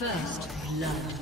First blood.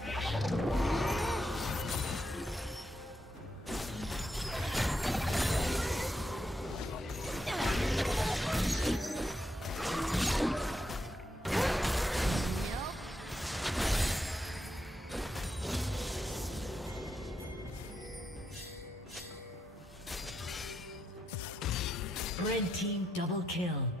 Team double kill.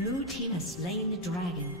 Blue team has slain the dragon.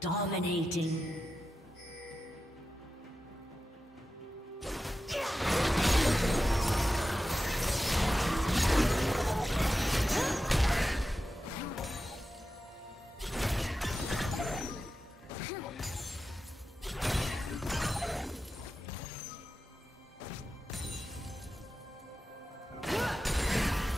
Dominating.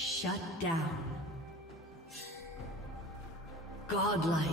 Shut down. Godlike.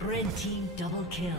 Red team double kill.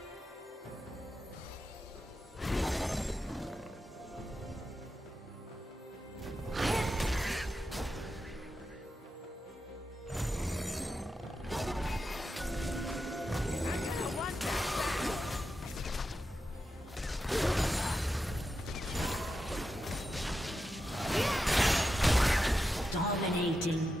一斤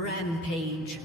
Rampage.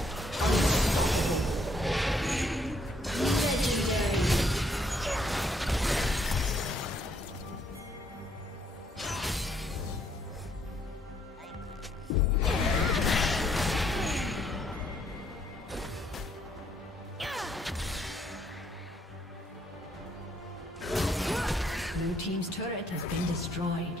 Team's turret has been destroyed.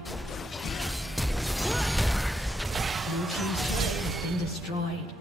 Blue team's turret has been destroyed.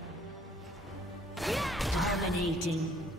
Dominating.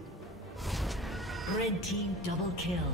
Red team double kill.